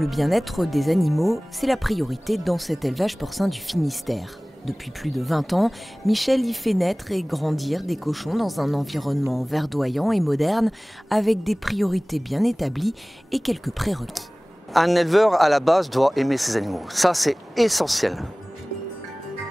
Le bien-être des animaux, c'est la priorité dans cet élevage porcin du Finistère. Depuis plus de 20 ans, Michel y fait naître et grandir des cochons dans un environnement verdoyant et moderne, avec des priorités bien établies et quelques prérequis. Un éleveur, à la base, doit aimer ses animaux. Ça, c'est essentiel.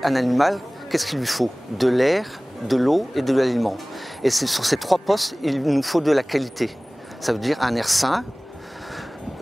Un animal, qu'est-ce qu'il lui faut? De l'air, de l'eau et de l'aliment. Et sur ces trois postes, il nous faut de la qualité. Ça veut dire un air sain,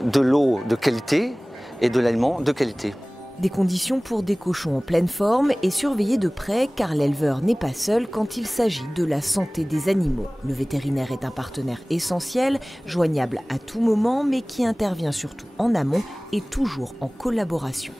de l'eau de qualité et de l'aliment de qualité. Des conditions pour des cochons en pleine forme et surveillés de près car l'éleveur n'est pas seul quand il s'agit de la santé des animaux. Le vétérinaire est un partenaire essentiel, joignable à tout moment mais qui intervient surtout en amont et toujours en collaboration.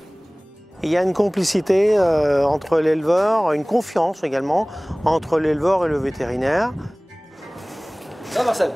Il y a une complicité euh, entre l'éleveur, une confiance également entre l'éleveur et le vétérinaire.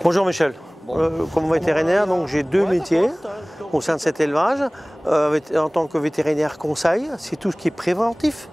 Bonjour Michel. Euh, comme vétérinaire, donc j'ai deux métiers au sein de cet élevage. Euh, en tant que vétérinaire conseil, c'est tout ce qui est préventif,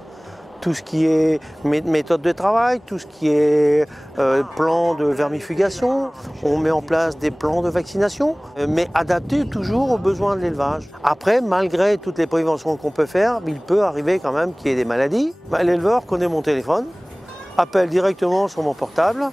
tout ce qui est méthode de travail, tout ce qui est euh, plan de vermifugation. On met en place des plans de vaccination, mais adaptés toujours aux besoins de l'élevage. Après, malgré toutes les préventions qu'on peut faire, il peut arriver quand même qu'il y ait des maladies. Bah, l'éleveur connaît mon téléphone, appelle directement sur mon portable,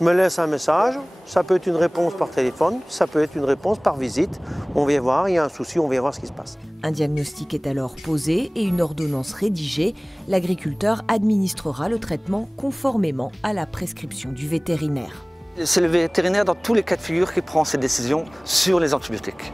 me laisse un message. Ça peut être une réponse par téléphone, ça peut être une réponse par visite. On vient voir, il y a un souci, on vient voir ce qui se passe. Un diagnostic est alors posé et une ordonnance rédigée. L'agriculteur administrera le traitement conformément à la prescription du vétérinaire. C'est le vétérinaire dans tous les cas de figure qui prend ses décisions sur les antibiotiques.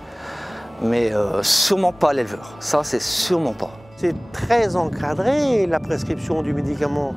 Mais euh, sûrement pas l'éleveur. Ça, c'est sûrement pas. C'est très encadré la prescription du médicament.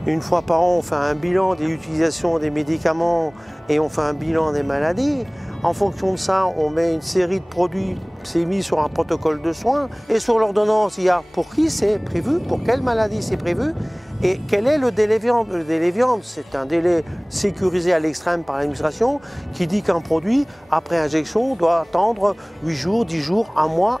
Une fois par an, on fait un bilan des utilisations des médicaments et on fait un bilan des maladies. En fonction de ça, on met une série de produits, c'est mis sur un protocole de soins. Et sur l'ordonnance, il y a pour qui c'est prévu, pour quelle maladie c'est prévu, et quel est le délai viande. Le délai viande, c'est un délai sécurisé à l'extrême par l'administration qui dit qu'un produit, après injection, doit attendre 8 jours, 10 jours, un mois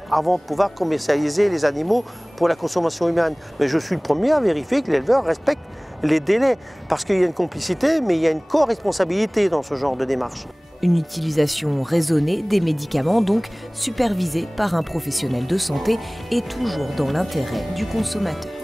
avant de pouvoir commercialiser les animaux pour la consommation humaine. Mais je suis le premier à vérifier que l'éleveur respecte les délais, parce qu'il y a une complicité, mais il y a une co-responsabilité dans ce genre de démarche. Une utilisation raisonnée des médicaments, donc supervisée par un professionnel de santé, et toujours dans l'intérêt du consommateur.